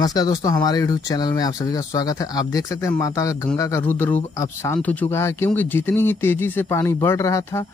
नमस्कार दोस्तों, हमारे यूट्यूब चैनल में आप सभी का स्वागत है। आप देख सकते हैं माता का गंगा का रुद्र रूप अब शांत हो चुका है, क्योंकि जितनी ही तेज़ी से पानी बढ़ रहा था,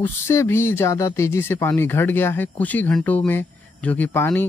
उससे भी ज़्यादा तेज़ी से पानी घट गया है। कुछ ही घंटों में जो कि पानी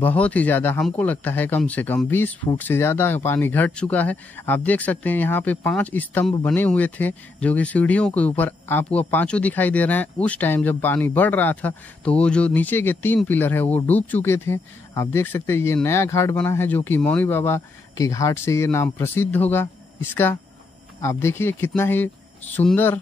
बहुत ही ज़्यादा, हमको लगता है कम से कम 20 फुट से ज़्यादा पानी घट चुका है। आप देख सकते हैं यहाँ पे पाँच स्तंभ बने हुए थे, जो कि सीढ़ियों के ऊपर आपको पाँचों दिखाई दे रहे हैं। उस टाइम जब पानी बढ़ रहा था तो वो जो नीचे के तीन पिलर है, वो डूब चुके थे। आप देख सकते हैं, ये नया घाट बना है, जो कि मौनी बाबा के घाट से ये नाम प्रसिद्ध होगा। इसका, आप देखिए कितना ही सुंदर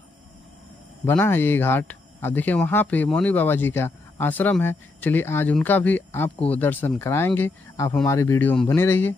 बना है ये घाट। आप देखिए, वहाँ पे मौनी बाबा जी का आश्रम है। चलिए आज उनका भी आपको दर्शन कराएँगे। आप हमारे वीडियो में बने रहिए।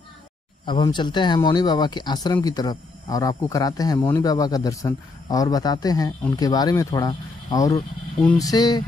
अब हम चलते हैं मौनी बाबा के आश्रम की तरफ़ और आपको कराते हैं मौनी बाबा का दर्शन और बताते हैं उनके बारे में थोड़ा। और उनसे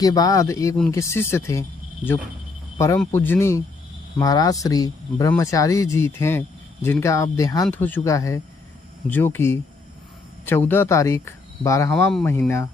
के बाद एक उनके शिष्य थे, जो परम पूजनी महाराज श्री ब्रह्मचारी जी थे, जिनका अब देहांत हो चुका है, जो कि चौदह तारीख बारहवा महीना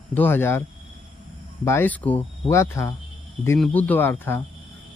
2022 को हुआ था। दिन बुधवार था।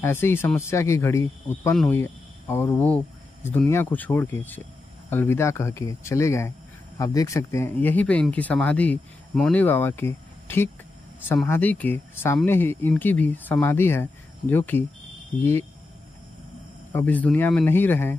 ऐसे ही समस्या की घड़ी उत्पन्न हुई और वो इस दुनिया को छोड़ के अलविदा कह के चले गए। आप देख सकते हैं, यहीं पे इनकी समाधि मौनी बाबा के ठीक समाधि के सामने ही इनकी भी समाधि है, जो कि ये अब इस दुनिया में नहीं रहे।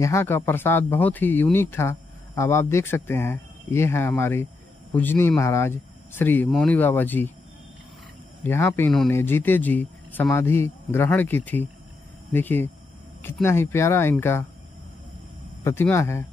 यहाँ का प्रसाद बहुत ही यूनिक था। अब आप देख सकते हैं, ये है हमारे पूजनी महाराज श्री मौनी बाबा जी। यहाँ पे इन्होंने जीते जी समाधि ग्रहण की थी। देखिए, कितना ही प्यारा इनका प्रतिमा है।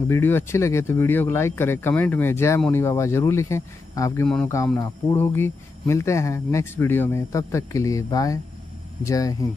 वीडियो अच्छी लगे तो वीडियो को लाइक करें, कमेंट में जय मोनी बाबा ज़रूर लिखें। आपकी मनोकामना पूर्ण होगी। मिलते हैं नेक्स्ट वीडियो में। तब तक के लिए बाय। जय हिंद।